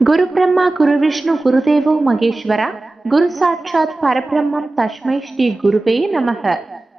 குரு பிரம்மா குரு விஷ்ணு குருதேவோ மகேஸ்வரா குரு சாட்சாத் பரபிரம்மம் தஸ்மை ஸ்ரீ குருவே நமக.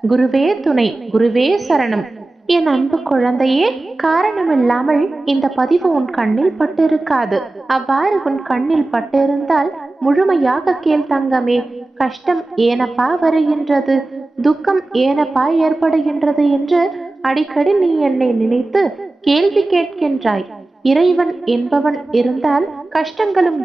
குருவே துணை குருவே சரணம். என் அன்பு குழந்தையே காரணமில்லாமல் இந்த பதிவு உன் கண்ணில் பட்டிருக்காது. அவ்வாறு உன் கண்ணில் பட்டிருந்தால் முழுமையாக கேள் தங்கமே. கஷ்டம் ஏனப்பா வருகின்றது? துக்கம் ஏனப்பா ஏற்படுகின்றது என்று அடிக்கடி நீ என்னை நினைத்து கேள்வி கேட்கின்றாய். இறைவன் என்பவன் இருந்தால் கஷ்டங்களும்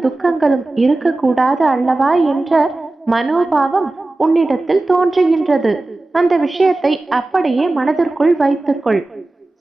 துக்கங்களும் இருக்கக்கூடாது அல்லவா என்ற மனோபாவம் உன்னிடத்தில் தோன்றுகின்றது. அந்த விஷயத்தை அப்படியே மனதிற்குள் வைத்துக்கொள்.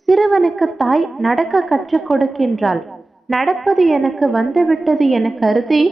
சிறுவனுக்கு தாய் நடக்க கற்றுக் கொடுக்கின்றாள். நடப்பது எனக்கு வந்துவிட்டது என கருதி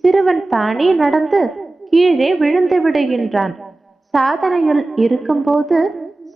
சிறுவன் தானே நடந்து கீழே விழுந்து விடுகின்றான். சாதனையில் இருக்கும்போது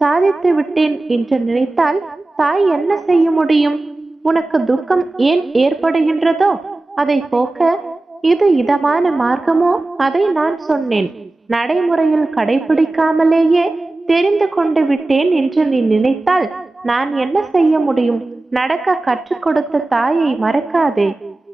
சாதித்து விட்டேன் என்று நினைத்தால் தாய் என்ன செய்ய முடியும்? உனக்கு துக்கம் ஏன் ஏற்படுகின்றதோ அதை போக்க இது இதமான மார்க்கமோ? அதை நான் சொன்னேன். நடைமுறையில் கடைபிடிக்காமலேயே தெரிந்து கொண்டு விட்டேன் என்று நீ நினைத்தால் நான் என்ன செய்ய முடியும்? நடக்க கற்றுக் கொடுத்த தாயை மறக்காதே.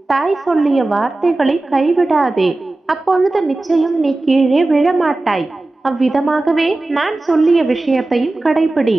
தாய் சொல்லிய வார்த்தைகளை கைவிடாதே. அப்பொழுது நிச்சயம் நீ கீழே விழமாட்டாய். அவ்விதமாகவே நான் சொல்லிய விஷயத்தையும் கடைபிடி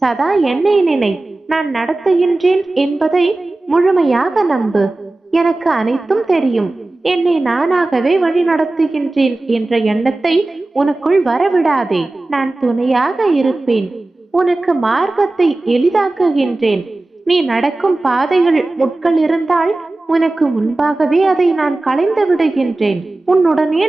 சதா என்னை நினை. நான் நடத்துகின்றேன் என்பதை முழுமையாக நம்பு. எனக்கு அனைத்தும் தெரியும். என்னை நானாகவே வழி நடத்துகின்றேன் என்ற எண்ணத்தை உனக்குள் வரவிடாதே. நான் துணையாக இருப்பேன். உனக்கு மார்க்கத்தை எளிதாக்குகின்றேன். நீ நடக்கும் பாதைகள் முட்கள் இருந்தால் உனக்கு முன்பாகவே அதை நான் களைந்து விடுகின்றேன். உன்னுடனே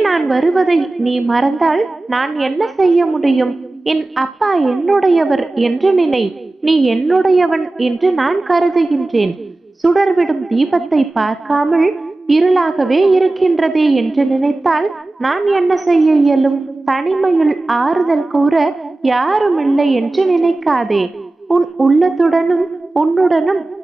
நான் வருவதை நீ மறந்தால் நான் என்ன செய்ய முடியும்? என் அப்பா என்னுடையவர் என்று நினை. நீ என்னுடையவன் என்று நான் கருதுகின்றேன். சுடர்விடும் தீபத்தை பார்க்காமல் இருளாகவே இருக்கின்றதே என்று நினைத்தால் நான் என்ன செய்ய இயலும்? தனிமையில் ஆறுதல் கூற யாரும் இல்லை என்று நினைக்காதே. உன் உள்ளத்துடனும் உன்னுடனும்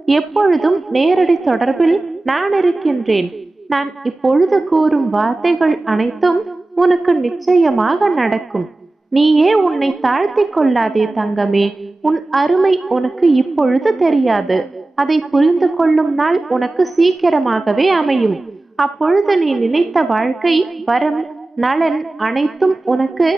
எப்பொழுதும் நேரடி தொடர்பில் நான் இருக்கின்றேன். நான் இப்பொழுது கூறும் வார்த்தைகள் அனைத்தும் உனக்கு நிச்சயமாக நடக்கும். நீயே உன்னை தாழ்த்தி கொள்ளாதே தங்கமே. உன் அருமை உனக்கு இப்பொழுது தெரியாது. அதை புரிந்து கொள்ளும் நாள் உனக்கு சீக்கிரமாகவே அமையும். அப்பொழுது நீ நினைத்த வாழ்க்கை வரம் நலன் அனைத்தும் உனக்கு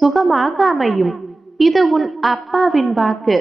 சுகமாக அமையும். இது உன் அப்பாவின் வாக்கு.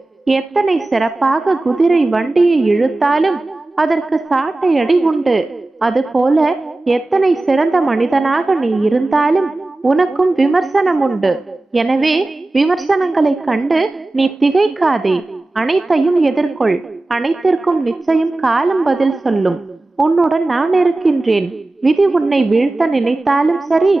எத்தனை சிறப்பாக குதிரை வண்டியை இழுத்தாலும் அதற்கு சாட்டையடி உண்டு. அதுபோல எத்தனை சிறந்த மனிதனாக நீ இருந்தாலும் உனக்கும் விமர்சனம் உண்டு. எனவே விமர்சனங்களை கண்டு நீ திகைக்காதே. அனைத்தையும் எதிர்கொள். அனைத்திற்கும் நிச்சயம் காலம் பதில் சொல்லும். உன்னுடன் நான் இருக்கின்றேன். விதி உன்னை வீழ்த்த நினைத்தாலும் சரி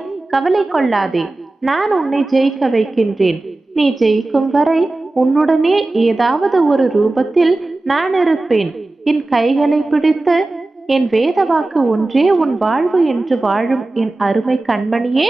கவலை கொள்ளாதே. நான் உன்னை ஜெயிக்க வைக்கின்றேன். நீ ஜெயிக்கும் வரை உன்னுடனே ஏதாவது ஒரு ரூபத்தில் நான் இருப்பேன். என் கைகளை பிடித்து என் வேத வாக்கு ஒன்றே உன் வாழ்வு என்று வாழும் என் அருமை கண்மணியே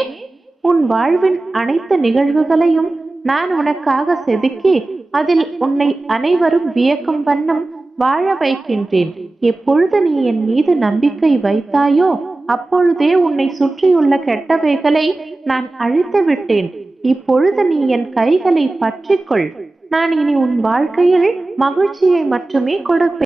உன் வாழ்வின் அனைத்து நிகழ்வுகளையும் நான் உனக்காக செதுக்கி அதில் உன்னை அனைவரும் வியக்கும் வண்ணம் வாழ வைக்கின்றேன். எப்பொழுது நீ என் மீது நம்பிக்கை வைத்தாயோ அப்பொழுதே உன்னை சுற்றியுள்ள கெட்டவைகளை நான் அழித்து விட்டேன். இப்பொழுது நீ என் கைகளை பற்றிக்கொள். நான் இனி உன் வாழ்க்கையில் மகிழ்ச்சியை மட்டுமே கொடுப்பேன்.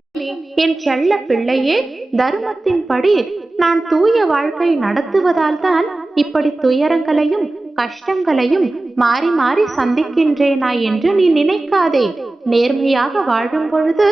என் செல்ல பிள்ளையே தர்மத்தின்படி நான் தூய வாழ்க்கை நடத்துவதால் தான் இப்படி துயரங்களையும் கஷ்டங்களையும் மாறி மாறி சந்திக்கின்றேனா என்று நீ நினைக்காதே. நேர்மையாக வாழும் பொழுது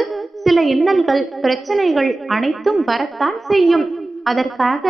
சில இன்னல்கள் பிரச்சனைகள் அனைத்தும் வரத்தான் செய்யும். அதற்காக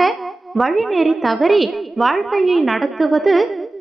வழிநெறி தவறி வாழ்க்கையை நடத்துவது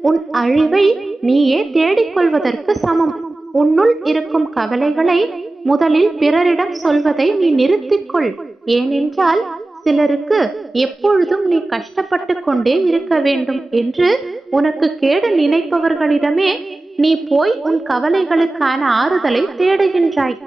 உன் அழிவை நீயே தேடிக்கொள்வதற்கு சமம். உன்னுள் இருக்கும் கவலைகளை முதலில் பிறரிடம் சொல்வதை நீ நிறுத்திக்கொள். ஏனென்றால் சிலருக்கு எப்பொழுதும் நீ கஷ்டப்பட்டு கொண்டே இருக்க வேண்டும் என்று உனக்கு கேடு நினைப்பவர்களிடமே நீ போய் உன் கவலைகளுக்கான ஆறுதலை தேடுகின்றாய்.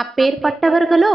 அப்பேற்பட்டவர்களோ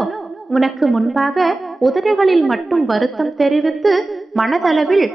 உனக்கு முன்பாக உதடுகளில் மட்டும் வருத்தம் தெரிவித்து மனதளவில்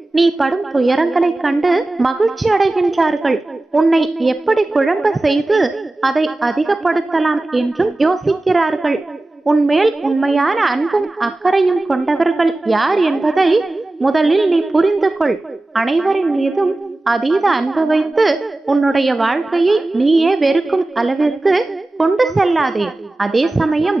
நீ படும் துயரங்களைக் கண்டு மகிழ்ச்சி அடைகின்றார்கள். உன்னை எப்படி குழம்ப செய்து அதை அதிகப்படுத்தலாம் என்றும் யோசிக்கிறார்கள். உன்மேல் உண்மையான அன்பும் அக்கறையும் கொண்டவர்கள் யார் என்பதை முதலில் நீ புரிந்து கொள் அனைவரின் மீதும் அதீத அன்பு வைத்து உன்னுடைய வாழ்க்கையை நீயே வெறுக்கும் அளவிற்கு கொண்டு செல்லாதே. அதே சமயம்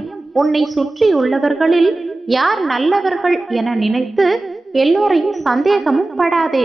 உன்னை சுற்றி உள்ளவர்களில் யார் நல்லவர்கள் என நினைத்து எல்லோரையும் சந்தேகமும் படாதே.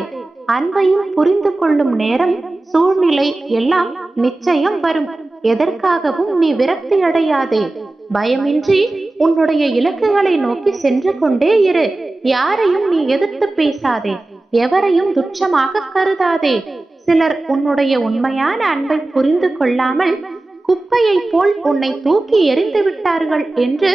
அன்பையும் புரிந்து கொள்ளும் நேரம் சூழ்நிலை எல்லாம் நிச்சயம் வரும். எதற்காகவும் நீ விரக்தி அடையாதே பயமின்றி உன்னுடைய இலக்குகளை நோக்கி சென்று கொண்டே இரு. யாரையும் நீ எதிர்த்து பேசாதே. எவரையும் துச்சமாக கருதாதே. சிலர் உன்னுடைய உண்மையான அன்பை புரிந்து கொள்ளாமல் குப்பையைப் போல் உன்னை தூக்கி எறிந்து விட்டார்கள் என்று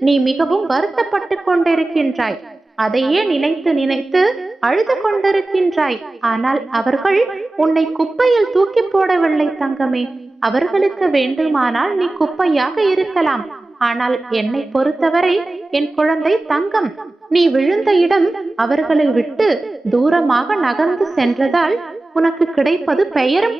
நீ மிகவும் வருத்தப்பட்டு கொண்டிருக்கின்றாய். அதையே நினைத்து நினைத்து அழுது கொண்டிருக்கின்றாய். ஆனால் அவர்கள் உன்னை குப்பையில் தூக்கி போடவில்லை தங்கமே. அவர்களுக்கு வேண்டுமானால் நீ குப்பையாக இருக்கலாம். ஆனால் என்னை பொறுத்தவரை என் குழந்தை தங்கம். நீ விழுந்த இடம் அவர்களை விட்டு தூரமாக நகர்ந்து சென்றதால் உனக்கு கிடைப்பது பெயரும்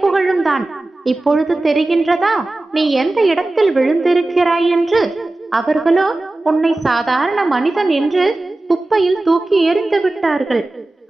புகழும் தான். இப்பொழுது தெரிகின்றதா நீ எந்த இடத்தில் விழுந்திருக்கிறாய் என்று? அவர்களோ உன்னை சாதாரண மனிதன் என்று குப்பையில் தூக்கி எறிந்து விட்டார்கள்.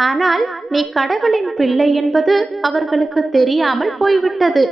ஆனால் நீ கடவுளின் பிள்ளை என்பது அவர்களுக்கு தெரியாமல் போய்விட்டது.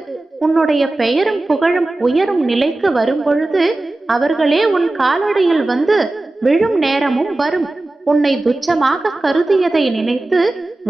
உன்னுடைய பெயரும் புகழும் உயரும் நிலைக்கு வரும் பொழுது அவர்களே உன் காலடியில் வந்து விழும் நேரமும் வரும். உன்னை துச்சமாக கருதியதை நினைத்து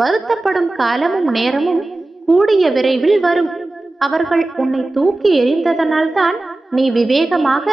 வருத்தப்படும் காலமும் நேரமும் கூடிய விரைவில் வரும். அவர்கள் உன்னை தூக்கி எரிந்ததனால்தான் நீ விவேகமாக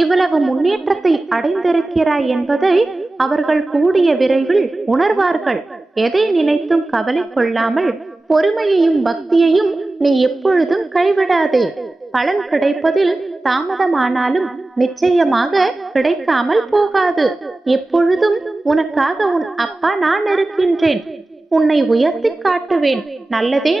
இவ்வளவு முன்னேற்றத்தை அடைந்திருக்கிறாய் என்பதை அவர்கள் கூடிய விரைவில் உணர்வார்கள். எதை நினைத்தும் கவலை கொள்ளாமல் பொறுமையையும் பக்தியையும் நீ எப்பொழுதும் கைவிடாதே. பலன் கிடைப்பதில் தாமதமானாலும் நிச்சயமாக கிடைக்காமல் போகாது. எப்பொழுதும் உனக்காக உன் அப்பா நான் இருக்கின்றேன். உன்னை உயர்த்தி காட்டுவேன். நல்லதே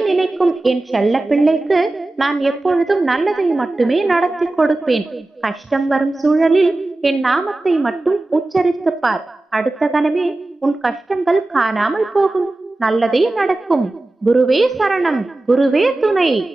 நினைக்கும் என் செல்ல பிள்ளைக்கு நான் எப்பொழுதும் நல்லதை மட்டுமே நடத்தி கொடுப்பேன். கஷ்டம் வரும் சூழலில் என் நாமத்தை மட்டும் உச்சரித்து பார். அடுத்த கணமே உன் கஷ்டங்கள் காணாமல் போகும். நல்லதே நடக்கும். குருவே சரணம் குருவே துணை.